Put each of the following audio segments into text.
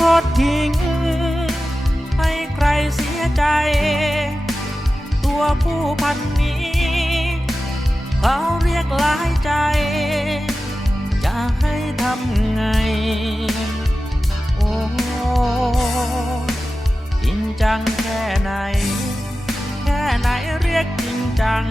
ทอดทิ้ง ให้ใครเสียใจ ตัวผู้พันนี้ เขาเรียกหลายใจ จะให้ทำไง โอ้จริงจังแค่ไหน แค่ไหนเรียกจริงจัง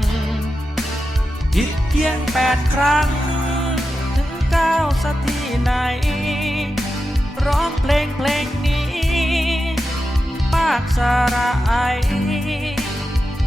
ผิดเพียงแปดครั้ง ถึงเก้าส สาระไอ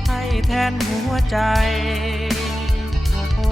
ให้แทนหัวใจ โอ้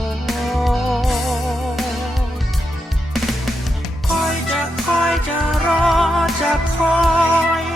คอยจะคอยจะรอจะคอย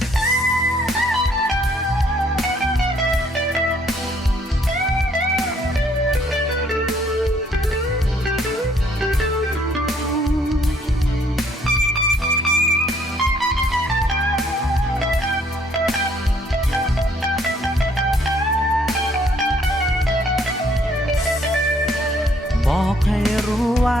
บอกให้รู้ไว้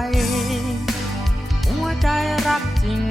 หัวใจรักจริง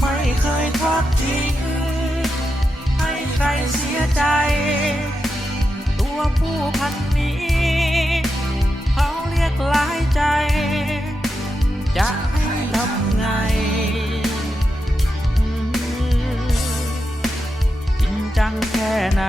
ไม่เคยทอดทิ้ง ให้ใครเสียใจ ตัวผู้พันนี้ เขาเรียกหลายใจ จะให้ทำไงจริงจังแค่ไหน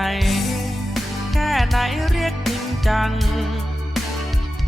แค่ไหนเรียกจริงจัง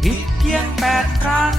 ผิดเพียงแปดครั้ง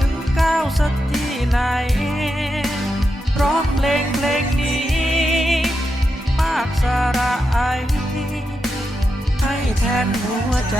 ถึงเก้าสักที่ไหนร้องเพลงเพลงนี้ มากสาระไอให้แทนหัวใจ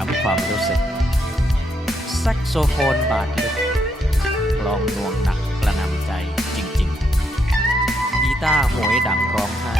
ย้ำความรู้สึก แซกโซโฟนบาดลึกกลองนวงหนักกระนำใจจริงๆกีตาร์หวยดังร้องไห้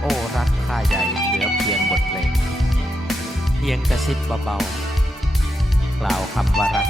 โอ้รักข้าใหญ่เหลือเพียงบทเพลง เพียงกระซิบเบาๆกล่าวคำว่ารัก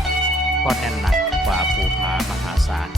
ก็แน่นหนักกว่าภูผามหาศาล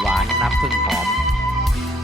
หวานน้ำพึ่งหอม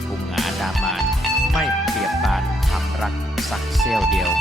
บุงหงาดามานไม่เปรียบปานคำรักสักเสี้ยวเดียว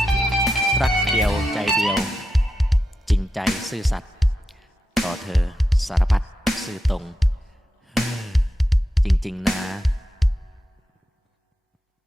ดียวใจเดียว จริงใจซื่อสัตย์ต่อเธอสารพัดซื่อตรง จริง ๆ นะ